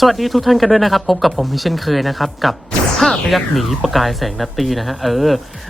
สวัสดีทุกท่านกันด้วยนะครับ พบกับผมเช่นเคยนะครับกับภาพยักหนีประกายแสงนัตตีนะฮะเออ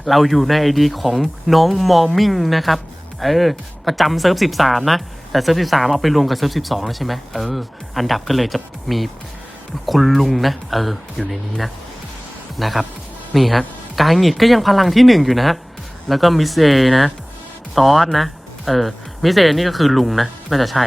เราอยู่ในไอดีของน้องมอร์มิงนะครับเออประจำเซิร์ฟ13 นะ แต่เซิร์ฟ13 เอาไปรวมกับเซิร์ฟ12 แล้วใช่ไหมเออ อันดับก็เลยจะมีคุณลุงนะ เออ อยู่ในนี้นะนะครับ นี่ฮะกายหงิดก็ยังพลังที่หนึ่งอยู่นะฮะแล้วก็มิสเซนะตอสนะ เออมิสเซนี่ก็คือลุงนะน่าจะใช่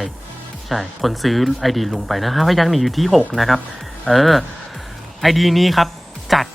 ช่ คนซื้อ ID ลุงไปนะฮะพยักหนีอยู่ที่ 6 นะครับ เออ ID นี้ครับ จัด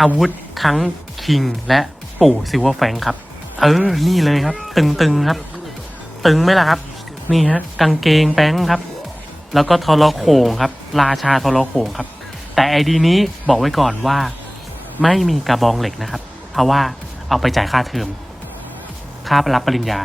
อาวุธทั้งคิงและปู่ซิลเวอร์แฟงครับ เออ นี่เลยครับ ตึงๆครับ ตึงไหมล่ะครับ นี่ฮะกางเกงแป้งครับ แล้วก็ทรโขงครับ ราชาทรโขงครับ แต่ ID นี้บอกไว้ก่อนว่า ไม่มีกระบองเหล็กนะครับ เพราะว่าเอาไปจ่ายค่าเทอมค่ารับปริญญา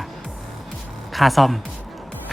ค่าซ่อม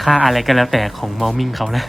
ค่าอะไรก็แล้วแต่ของมอมิงเขานะ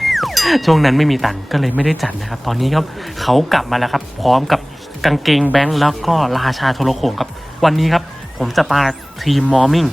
ช่วงนั้นไม่มีตังก็เลยไม่ได้จัดนะครับ ตอนนี้ครับเขากลับมาแล้วครับ พร้อมกับกางเกงแบงค์แล้วก็ราชาโทรโขงครับ วันนี้ครับผมจะพาทีมมอมิง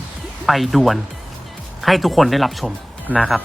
ไปดวลให้ทุกคนได้รับชมนะครับ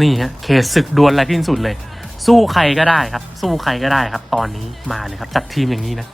นี่ฮะเคสศึกดวลอะไรที่สุดเลย สู้ใครก็ได้ครับ สู้ใครก็ได้ครับ ตอนนี้มาเลยครับจัดทีมอย่างนี้นะ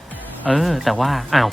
เออ แต่ว่าอ้าว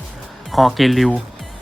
คอเกลิว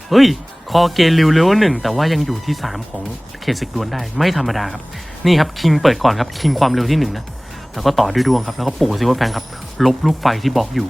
เฮ้ย คอเกลิวเลเวลหนึ่งแต่ว่ายังอยู่ที่ 3 ของเคสศึกดวลได้ไม่ธรรมดาครับ นี่ครับคิงเปิดก่อนครับคิงความเร็วที่ 1 นะ แล้วก็ต่อด้วยดวงครับ แล้วก็ปู่ซิลเวอร์แฟงครับลบลูกไฟที่บล็อกอยู่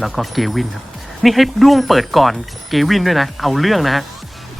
แล้วก็เกวินครับ นี่ให้ดวงเปิดก่อนเกวินด้วยนะ เอาเรื่องนะฮะ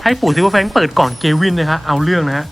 ให้ปู่ซิลเวอร์แฟงเปิดก่อนเกวินนะฮะเอาเรื่องนะฮะ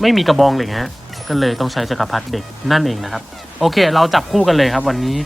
ไม่มีกระบองเหล็กฮะก็เลยต้องใช้จักรพรรดิเด็กนั่นเองนะครับ โอเค เราจับคู่กันเลยครับ วันนี้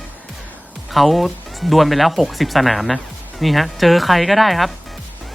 เขาดวลไปแล้ว 60 สนามนะนี่ฮะเจอใครก็ได้ครับ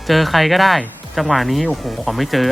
เจอใครก็ได้ จังหวะนี้โอ้โหขอไม่เจอ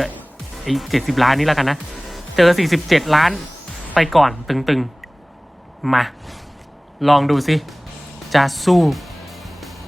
ไอ้เจ็ดสิบล้านนี้แล้วกันนะ เจอ47ล้านไปก่อนตึงๆ มา ลองดูสิ จะสู้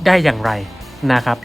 ได้อย่างไรนะครับ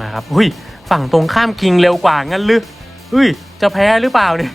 มาครับหุ้ยฝั่งตรงข้ามกิงเร็วกว่างั้นหรือเฮ้ย จะแพ้หรือเปล่าเนี่ย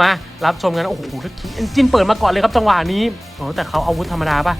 มารับชมกัน โอ้โหถ้าคิงเอนจินเปิดมาก่อนเลยครับจังหวะนี้โอ้แต่เขาอาวุธธรรมดาปะ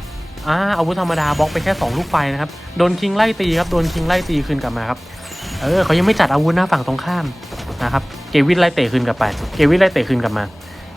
อ่าอาวุธธรรมดาบล็อกไปแค่ 2 ลูกไฟนะครับ โดนคิงไล่ตีครับ โดนคิงไล่ตีคืนกลับมาครับ เออเขายังไม่จัดอาวุธหน้าฝั่งตรงข้ามนะครับเกวินไล่เตะคืนกลับไป เกวินไล่เตะคืนกลับมา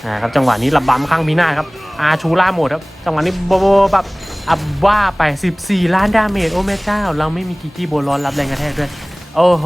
อ่าครับจังหวะนี้ระบำข้างพีหน้าครับอาชูล่าหมดครับจังหวะนี้โบบแบบอับว่าไป 14 ล้านดาเมจโอ้แม่เจ้า เราไม่มีกิกกี้โบลอนรับแรงกระแทกด้วย โอ้โห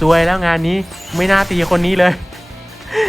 สวยแล้วงานนี้ไม่น่าตีคนนี้เลย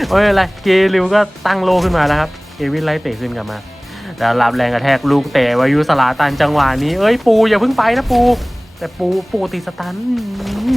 โอ้ยอะไรเกลิวก็ตั้งโลขึ้นมาแล้วครับเกวินไล่เตะขึ้นกลับมาแล้วรับแรงกระแทกลูกเตะวายุสลาตันจังหวะนี้เอ้ยปูอย่าเพิ่งไปนะปู แต่ปูปูติดสตัน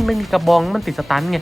ไม่มีกระบองมันติดสตันไง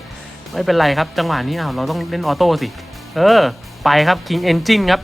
ไม่เป็นไรครับ จังหวะนี้อ้าวเราต้องเล่นออโต้สิ เออ ไปครับ King Engine ครับ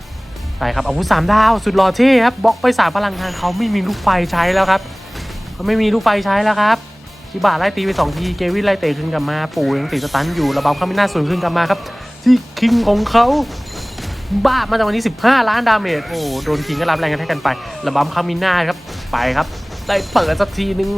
ไปครับอาวุธสามดาว สุดหล่อเท่ครับบล็อกไปสามพลังงานเขาไม่มีลูกไฟใช้แล้วครับเขาไม่มีลูกไฟใช้แล้วครับชิบะไล่ตีไปสองทีเกวินไล่เตะขึ้นกลับมา ปู่ยังติดสตันอยู่ระเบำเข้าไม่น่าสูนขึ้นกลับมาครับ ที่คิงของเขาบ้ามาจากวันนี้ 15 ล้านดาเมจโอ้โดนคิงก็รับแรงกันให้กันไประบำคามิน่าครับไปครับ ได้เปิดสักทีนึง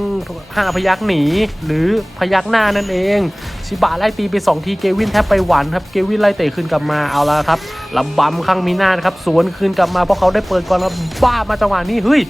ห้าพยักหนี หรือพยักหน้านั่นเอง ชิบะไล่ตีไป 2 ทีเกวินแทบไปหวันครับเกวินไล่เตะคืนกลับมาเอาละครับลำบำข้างมีหน้านะครับสวนคืนกลับมาเพราะเขาได้เปิดก่อนแล้วบ้ามาจังหวะนี้เฮ้ย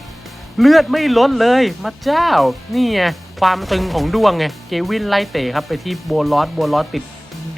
เลือดไม่ลดเลยมาเจ้า นี่ไงความตึงของดวงไงเกวินไล่เตะครับไปที่โบลอสโบลอสติด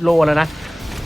โลแล้วนะ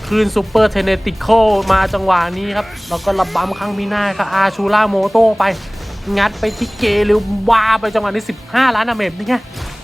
คืนซูเปอร์เทเนติโคมาจังหวะนี้ครับแล้วก็ระบำข้างมีหน้าครับอาชูล่าโมโต้ไป งัดไปที่เกหรือว่าไปจังหวะนี้15 ล้านดาเมจนี่ไง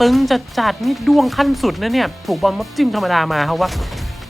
ตึงจัดจัดนี่ดวงขั้นสุดนะเนี่ยปลูกบอลมับจิ้มธรรมดามาเขาว่า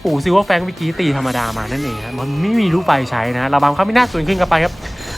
ปู่ซิลวอร์แฟงเมื่อกี้ตีธรรมดามานั่นเองครับมันไม่มีลูกไฟใช้นะระบำเขาไม่น่าสูนขึ้นกันไปครับ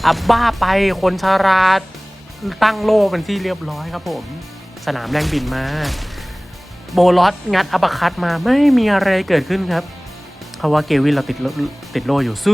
อับบ้าไปคนชาราตั้งโล่เป็นที่เรียบร้อยครับผม สนามแรงบินมา โบลอสงัดอัปคัตมาไม่มีอะไรเกิดขึ้นครับ เพราะว่าเกวินเราติดโลติดโลอยู่ซู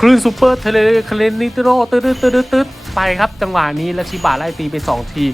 คลื่นซูเปอร์เทเลคเลนิตโรตืดตืดตืดตืดไปครับจังหวะนี้แล้วชิบะไล่ตีไป 2 ที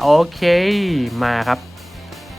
โอเคมาครับ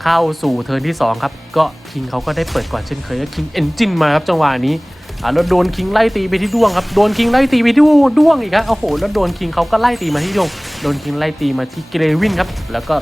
เข้าสู่เทิร์นที่ 2 ครับ ก็คิงเขาก็ได้เปิดก่อนเช่นเคยก็คิงเอนจินมาครับจังหวะนี้อ่าแล้วโดนคิงไล่ตีไปที่ด้วงครับโดนคิงไล่ตีไปที่ด้วงอีกครับโอ้โหแล้วโดนคิงเขาก็ไล่ตีมาที่ด้วงโดนคิงไล่ตีมาที่เกรวินครับแล้วก็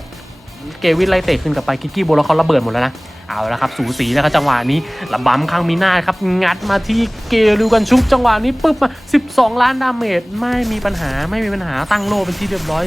เกวินไล่เตะขึ้นกลับไปกิกกี้โบแล้วเขาระเบิดหมดแล้วนะ เอาละครับสูสีแล้วครับจังหวะนี้ระบำข้างมีหน้าครับงัดมาที่เกลิวกันชุบจังหวะนี้ปุ๊บมา 12 ล้านดาเมจไม่มีปัญหาไม่มีปัญหาตั้งโลเป็นที่เรียบร้อย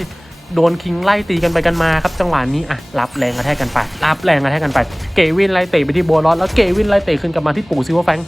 โดนคิงไล่ตีกันไปกันมาครับจังหวะนี้อะรับแรงกระแทกกันไป รับแรงกระแทกกันไป เกวินไล่เตะไปที่โบลอสแล้วเกวินไล่เตะขึ้นกลับมาที่ปู่ซิลเวแฟง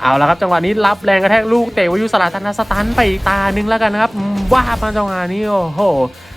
เอาละครับจังหวะนี้รับแรงกระแทกลูกเตะวายุสลาตันสตันไปอีกตาหนึ่งแล้วกันนะครับว่าบมาจังหวะนี้โอ้โห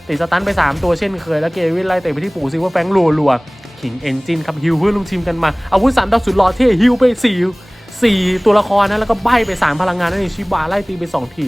ติดสตันไป 3 ตัวเช่นเคยแล้วเกวินไล่เตะไปที่ปู่ซิวแฟงรัวๆ ขิงเอนจินครับฮิวเพื่อนร่วมทีมกันมา อาวุธสามดาวสุดหล่อเท่ฮิวไปสี่สี่ตัวละครนะแล้วก็ใบไป3พลังงานนั่นเองชิบาไล่ตีไป2ที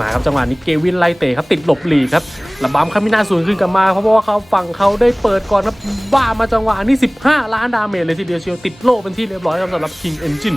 มาครับจังหวะนี้เกวินไล่เตะครับติดหลบหลีกครับระบำคามินาสูงขึ้นกลับมา เพราะว่าเขาฝั่งเขาได้เปิดก่อนครับบ้ามาจังหวะนี้ 15 ล้านดาเมจเลยทีเดียวเชียวติดโล่เป็นที่เรียบร้อยครับสำหรับคิงเอนจิน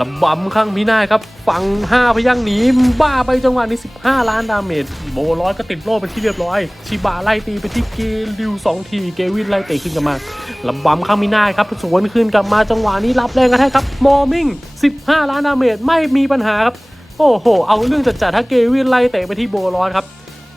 ระบำข้างพินาครับ ฝั่ง5พยังหนีบ้าไปจังหวะนี้ 15 ล้านดาเมจโบร้อยก็ติดโล่เป็นที่เรียบร้อย ชิบาไล่ตีไปที่เกลิว2ทีเกวินไล่เตะขึ้นกลับมาระบำข้างพินาครับสวนขึ้นกลับมาจังหวะนี้รับแรงกระแทกครับมอร์มิง15 ล้านดาเมจไม่มีปัญหาครับโอ้โห เอาเรื่องจัดจัดๆถ้าเกวินไล่เตะไปที่โบลอนครับ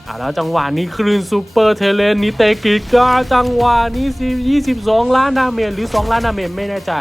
อ่าแล้วจังหวะนี้คลื่นซูเปอร์เทเลนนิเตกิกาจังหวะนี้สิ22 ล้านดาเมจหรือ 2 ล้านดาเมจไม่แน่ใจ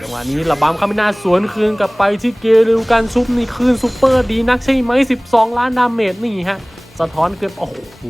จังหวะนี้ระบำคามินาสวนคืนกลับไปที่เกลิวกันซุปนี่คืนซูเปอร์ดีนักใช่ไหม 12 ล้านดาเมจนี่ฮะ สะท้อนเกือบโอ้โห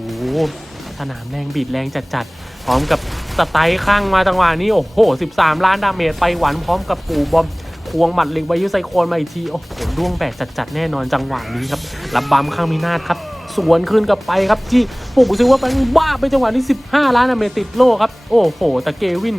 สนามแรงบิดแรงจัดๆ พร้อมกับสไตล์ข้างมาจังหวะนี้ โอ้โห 13 ล้านดาเมจไปหวันพร้อมกับปู่บอมควงหมัดเล็กวายุไซโคนมาอีกที โอ้โหร่วงแบกจัดๆ แน่นอนจังหวะนี้ครับรับบำข้างมีนาครับสวนขึ้นกลับไปครับที่ปู่ซิว่าไปบ้าไปจังหวะนี้15 ล้านอเมริติดโลครับ โอ้โหแต่เกวิน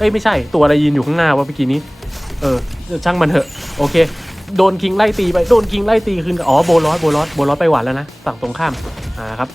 เอ้ยไม่ใช่ตัวอะไรยืนอยู่ข้างหน้าวะเมื่อกี้นี้ เออช่างมันเถอะโอเค โดนคิงไล่ตีไปโดนคิงไล่ตีขึ้นกับอ๋อโบลอสโบลอสโบลอสไปหวานแล้วนะฝั่งตรงข้ามอ่าครับ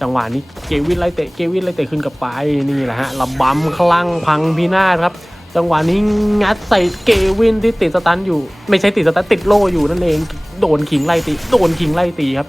จังหวะนี้เกวินไล่เตะเกวินไล่เตะขึ้นกับไปนี่แหละฮะระบำคลั่งพังพินาศครับ จังหวะนี้งัดใส่เกวินที่ติดสตันอยู่ ไม่ใช่ติดสตันติดโล่อยู่นั่นเอง โดนคิงไล่ตีโดนคิงไล่ตีครับ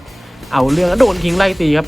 เอาเรื่องแล้วโดนคิงไล่ตีครับ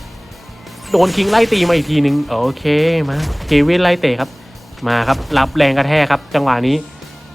โดนคิงไล่ตีมาอีกทีหนึ่งโอเคมาเกวินไล่เตะครับ มาครับ รับแรงกระแทกครับ จังหวะนี้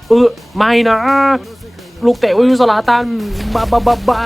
เออไม่นะ ลูกเตะวิวสลาตันบ้าบ้าบ้าบ้า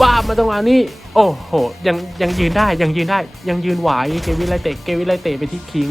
บ้ามาจังหวะนี้ โอ้โห ยังยังยืนได้ยังยืนได้ ยังยืนไหวเกวินไล่เตะเกวินไล่เตะไปที่คิง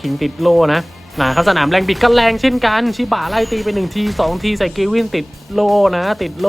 คิงติดโลนะนะครับสนามแรงบิดก็แรงเช่นกัน ชิบะไล่ตีไปหนึ่งทีสองทีใส่เกวินติดโลนะ ติดโล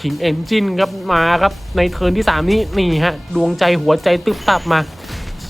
คิงเอนจินครับมาครับในเทิร์นที่ 3 นี้นี่ฮะ ดวงใจหัวใจตึบตับมา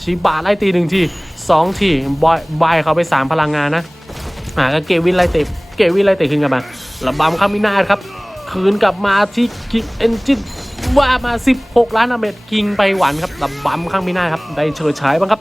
ชิบะไล่ตีหนึ่งทีสองทีบอยบายเขาไป3พลังงานนะอ่าก็เกวินไล่เตะเกวินไล่เตะขึ้นกลับมาระบำคามินาครับ คืนกลับมาที่คิเอนจินว่ามา 16 ล้านอเมริกิงไปหวันครับระบำคามินาครับได้เฉิดฉายบ้างครับ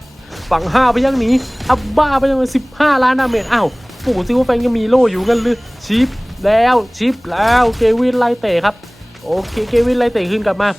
ฝั่งห้าไปยังหนีอับบ้าไปยังสิบห้าล้านดาเมจอ้าวปู่ซิวแฟงยังมีโล่อยู่กันหรือชิปแล้วชิปแล้วเกวินไล่เตะครับโอเคเกวินไล่เตะขึ้นกลับมา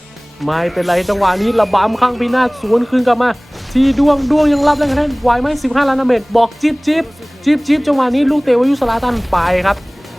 ไม่เป็นไรจังหวะนี้ระบำข้างพินาศสวนขึ้นกลับมา ทีดวงดวงยังรับแรงกระแทกไหวไหม15 ล้านดาเมจบอกจิ๊บจิ๊บจิ๊บจิ๊บจังหวะนี้ลูกเตะวายุสลาตันไปครับ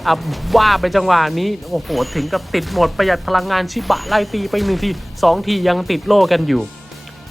อับว่าไปจังหวะนี้โอ้โหถึงกับติดหมดประหยัดพลังงานชิบะไล่ตีไปหนึ่งทีสองทียังติดโล่กันอยู่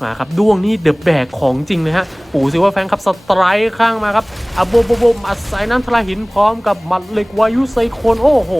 มาครับด้วงนี่เดอะแบกของจริงเลยฮะปู่ซิว่าแฟงครับสไตร์ข้างมาครับอะโบโบโบอัดสายน้ำทลายหินพร้อมกับหมัดเหล็กวายุไซโคนโอ้โห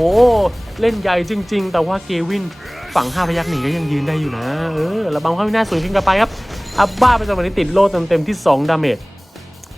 เล่นใหญ่จริง ๆ แต่ว่าเกวินฝั่งห้าพยักหนีก็ยังยืนได้อยู่นะ เออระบังเข้าหน้าสวยขึ้นกันไปครับ อับบ้าไปจังหวะนี้ติดโล่เต็มๆที่ 2 ดาเมจ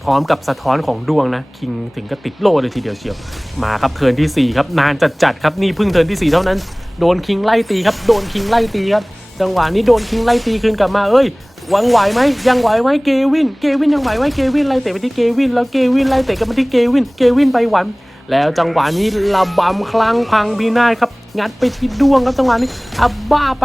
พร้อมกับสะท้อนของดวงนะ คิงถึงก็ติดโล่เลยทีเดียวเชียว มาครับเทิร์นที่ 4 ครับ นานจัดๆครับ นี่เพิ่งเทิร์นที่ 4 เท่านั้น โดนคิงไล่ตีครับ โดนคิงไล่ตีครับ จังหวะนี้โดนคิงไล่ตีคืนกลับมา เอ้ยวังไหวไหมยังไหวไหมเกวิน เกวินยังไหวไหมเกวินไล่เตะไปที่เกวิน แล้วเกวินไล่เตะกลับมาที่เกวิน เกวินไปหวัน แล้วจังหวะนี้ระบำคลังพังพีนาศครับ งัดไปที่ดวงครับจังหวะนี้อับบ้าไป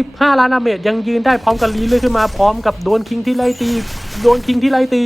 15 ล้านอาเมตยังยืนได้พร้อมกับลีเลยขึ้นมาพร้อมกับโดนคิงที่ไล่ตี โดนคิงที่ไล่ตี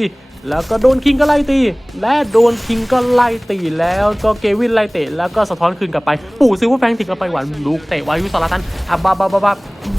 แล้วก็โดนคิงก็ไล่ตี และโดนคิงก็ไล่ตีแล้วก็เกวินไล่เตะแล้วก็สะท้อนคืนกลับไป ปู่ซิว่าแฟงถึงกับไปหวานลูกเตะวายุสารตันอะบ้าบ้าบ้าบ้า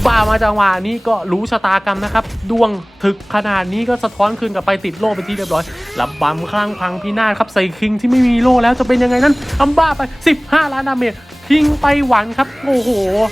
บ้ามาจังหวะนี้ก็รู้ชะตากรรมนะครับ ดวงถึกขนาดนี้ก็สะท้อนคืนกลับไปติดโล่ไปที่เรียบร้อยลับบำคลั่งพังพินาศครับใส่คิงที่ไม่มีโล่แล้วจะเป็นยังไงนั้นอัมบ้าไป 15 ล้านดาเมจคิงไปหวันครับโอ้โห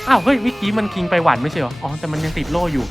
อ้าวเฮ้ยเมื่อกี้มันคิงไปหวันไม่ใช่เหรออ๋อแต่มันยังติดโล่อยู่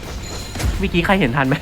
เมื่อกี้ใครเห็นทันไหม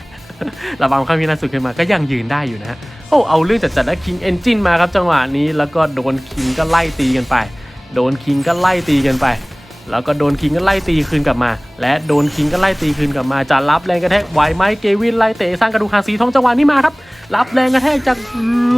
ระบำข้างพินาศสุดขึ้นมาก็ยังยืนได้อยู่นะฮะโอ้เอาเรื่องจัดจัดแล้วคิงเอนจินมาครับจังหวะนี้แล้วก็โดนคิงก็ไล่ตีกันไป โดนคิงก็ไล่ตีกันไป แล้วก็โดนคิงก็ไล่ตีคืนกลับมา และโดนคิงก็ไล่ตีคืนกลับมาจะรับแรงกระแทกไหวไหมเกวินไล่เตะสร้างกระดูกคางสีทองจังหวะนี้มาครับ รับแรงกระแทกจาก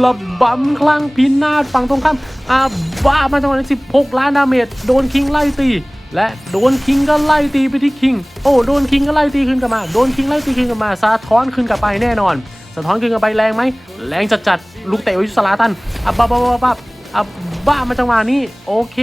ระบำคลั่งพินาศฝั่งตรงข้ามอาบ้ามาจังหวะนี้16 ล้านดาเมจโดนคิงไล่ตี และโดนคิงก็ไล่ตีไปที่คิง โอ้โดนคิงก็ไล่ตีขึ้นกลับมา โดนคิงไล่ตีขึ้นกลับมาสะท้อนขึ้นกลับไปแน่นอนสะท้อนขึ้นกลับไปแรงไหมแรงจัดจัดๆลูกเตะวิสลาตันอับบ้าบ้าบ้าบ้าอับบ้ามาจังหวะนี้โอเค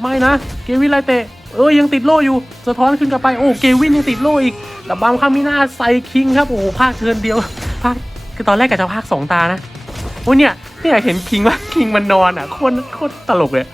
ไม่นะ เกวินไล่เตะเอ้ยยังติดโล่อยู่ สะท้อนขึ้นกลับไปโอ้เกวินยังติดโล่อีกระบำข้ามิน่าใส่คิงครับโอ้ภาคเทินเดียวภาคคือตอนแรกกะจะภาคสองตานะโอ้เนี่ยเนี่ยเห็นคิงว่าคิงมันนอนอะโคตรโคตรตลกเลย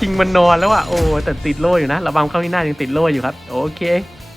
คิงมันนอนแล้วอะโอ้แต่ติดโล่อยู่นะระบำข้ามิน่ายังติดโล่อยู่ครับ โอเค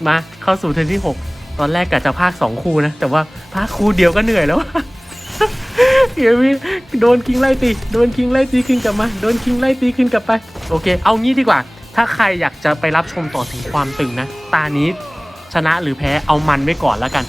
มาเข้าสู่เทิร์นที่หกตอนแรกกะจะภาคสองคู่นะ แต่ว่าภาคคู่เดียวก็เหนื่อยแล้วเดี๋ยวมีโดนคิงไล่ตีโดนคิงไล่ตีขึ้นกลับมาโดนคิงไล่ตีขึ้นกลับไป โอเค เอางี้ดีกว่า ถ้าใครอยากจะไปรับชมต่อถึงความตึงนะ ตานี้ชนะหรือแพ้เอามันไว้ก่อนแล้วกัน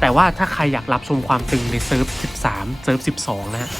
แต่ว่าถ้าใครอยากรับชมความตึงในเซิร์ฟ 13 เซิร์ฟ 12 นะฮะ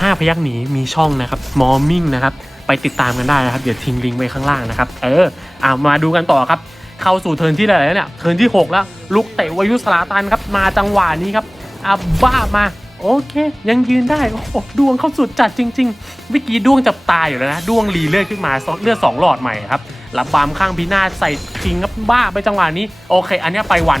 ห้าพยักหนีมีช่องนะครับมอมมิ่งนะครับ ไปติดตามกันได้นะครับ เดี๋ยวทิ้งลิงก์ไว้ข้างล่างนะครับ เอออ่ามาดูกันต่อครับ เข้าสู่เทิร์นที่อะไรแล้วเนี่ย เทิร์นที่ 6 แล้วลุกเตะวายุสลาตันครับ มาจังหวะนี้ครับอาบ้ามาโอเค ยังยืนได้ โอ้โหดวงเข้าสุดจัดจริงๆเมื่อกี้ดวงจะตายอยู่แล้วนะดวงรีเลือดขึ้นมาเลือดสองหลอดใหม่ครับรับบามข้างพินาศใส่คิงครับบ้าไปจังหวะนี้โอเค อันนี้ไปหวัน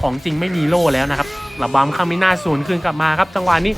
ของจริงไม่มีโล่แล้วนะครับรับบามข้างพินาศสวนคืนกลับมาครับ จังหวะนี้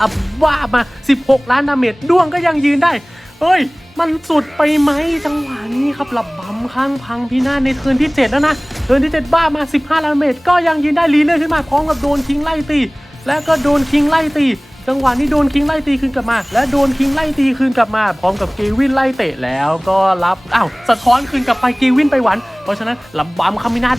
อะบ้ามา 16 ล้านดาเมจดวงก็ยังยืนได้ เฮ้ย มันสุดไปไหมจังหวะนี้ครับระบำข้างพังพินาศในเทิร์นที่ 7 แล้วนะเทิร์นที่ 7 บ้ามา 15ล้านดาเมจก็ยังยืนได้รีเลือดขึ้นมาพร้อมกับโดนคิงไล่ตี แล้วก็โดนคิงไล่ตีจังหวะนี้โดนคิงไล่ตีคืนกลับมา และโดนคิงไล่ตีคืนกลับมา พร้อมกับเกวินไล่เตะแล้วก็รับอ้าวสะท้อนคืนกลับไปเกวินไปหวัน เพราะฉะนั้นลำบามคามินา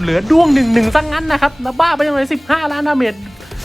เหลือด้วงหนึ่งหนึ่งซะงั้นนะครับแล้วบ้าไปยังไงสิบห้าล้านดาเมจ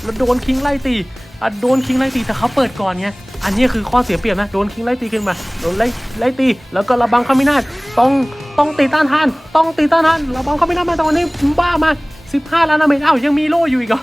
แล้วโดนคิงไล่ตีอะโดนคิงไล่ตีแต่เขาเปิดก่อนไง อันนี้คือข้อเสียเปรียบนะ โดนคิงไล่ตีขึ้นมา โดนไล่ไล่ตี แล้วก็ระบังคามินาต้องต้องตีต้านทาน ต้องตีต้านทานระบังคามินามาตอนนี้บ้ามา 15 ล้านดาเมจอ้าวยังมีโล่อยู่อีกเหรอ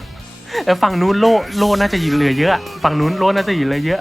เออฝั่งนู้นโลโลน่าจะยืนเหลือเยอะฝั่งนู้นโลน่าจะยืนเหลือเยอะ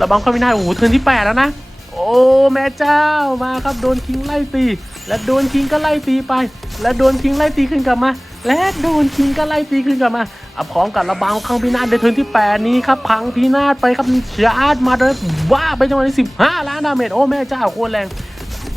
ระบังเขาไม่ได้โอ้โหเทิร์นที่แปดแล้วนะ โอ้แม่เจ้ามาครับโดนคิงไล่ตี และโดนคิงก็ไล่ตีไป และโดนคิงไล่ตีขึ้นกลับมา และโดนคิงก็ไล่ตีขึ้นกลับมาเอะพร้อมกับระบังข้างพินาศในเทิร์นที่แปดนี้ครับพังพินาศไปครับชาร์จมาโดยว่าไปจังหวะที่สิบห้าล้านดาเมจโอ้แม่เจ้าโคตรแรง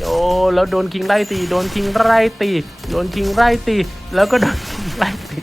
โอ้แล้วโดนคิงไล่ตี โดนคิงไล่ตี โดนคิงไล่ตี แล้วก็โดนคิงไล่ตี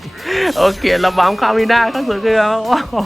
โอเคระบำคามินาเข้าสู่คือโอ้โห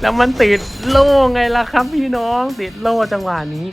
แล้วมันติดโล่ไงล่ะครับพี่น้อง ติดโล่จังหวะนี้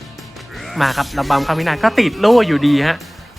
มาครับระบำคามินาก็ติดโล่อยู่ดีฮะ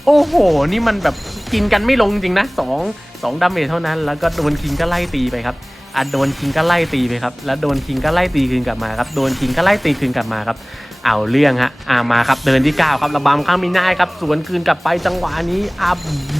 โอ้โห นี่มันแบบกินกันไม่ลงจริงนะสองสองดาเมจเท่านั้น แล้วก็โดนคิงก็ไล่ตีไปครับอะโดนคิงก็ไล่ตีไปครับ แล้วโดนคิงก็ไล่ตีคืนกลับมาครับ โดนคิงก็ไล่ตีคืนกลับมาครับ เอาเรื่องฮะ อ่ามาครับ เดินที่ 9 ครับระบำข้างมีนายครับ สวนคืนกลับไปจังหวะนี้อา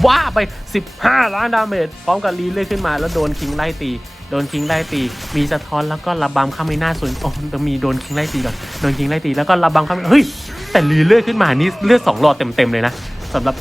ว่าไป 15 ล้านดาเมจ พร้อมกับรีเลื่อยขึ้นมา แล้วโดนคิงไล่ตี โดนคิงไล่ตี มีสะท้อนแล้วก็ระบำข้างมีหน้าสวน โอ้จะมีโดนคิงไล่ตีก่อน โดนคิงไล่ตี แล้วก็ระบำข้างเฮ้ย แต่รีเลื่อยขึ้นมานี่เลือดสองหลอดเต็มๆเลยนะ สำหรับ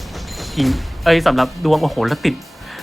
คิงเอ้ยสำหรับดวงโอ้โหแล้วติด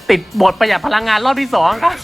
ติดบทประหยัดพลังงานรอบที่สองครับ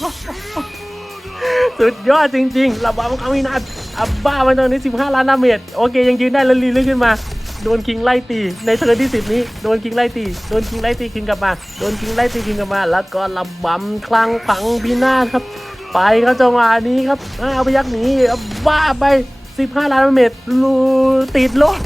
สุดยอดจริงๆระบำเขามีนัดอับบ้ามันตอนนี้ 15 ล้านดาเมจโอเค ยังยืนได้แล้วรีลื่อนขึ้นมา โดนคิงไล่ตี ในเทิร์นที่ 10 นี้ โดนคิงไล่ตี โดนคิงไล่ตีคืนกลับมา โดนคิงไล่ตีคืนกลับมา แล้วก็ระบำคลังฝังพินาศครับ ไปครับจังหวะนี้ครับเอาไปยักหนีอับบ้าไป 15 ล้านดาเมจลูติดโลก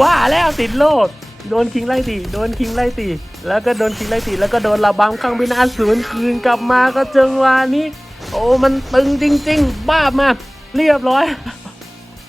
ว่าแล้วติดโลก โดนคิงไล่ตี โดนคิงไล่ตี แล้วก็โดนคิงไล่ตี แล้วก็โดนระบำข้างพินาศศูนย์คืนกลับมาก็จังหวะนี้ โอ้มันตึงจริง ๆ บ้ามาก เรียบร้อย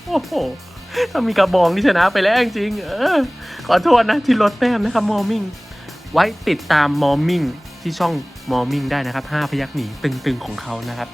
โอ้โห ถ้ามีกระบองนี่ชนะไปแล้วจริง เออ ขอโทษนะที่ลดแต้มนะครับมอมิงไว้ติดตามมอมิงที่ช่องมอมิงได้นะครับห้าพยักหนีตึงๆของเขานะครับ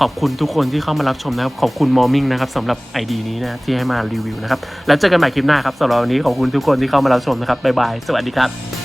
ขอบคุณทุกคนที่เข้ามารับชมนะครับ ขอบคุณมอร์มิงนะครับสำหรับไอดีนี้นะที่ให้มารีวิวนะครับ แล้วเจอกันใหม่คลิปหน้าครับสำหรับวันนี้ขอบคุณทุกคนที่เข้ามารับชมนะครับบ๊ายบายสวัสดีครับ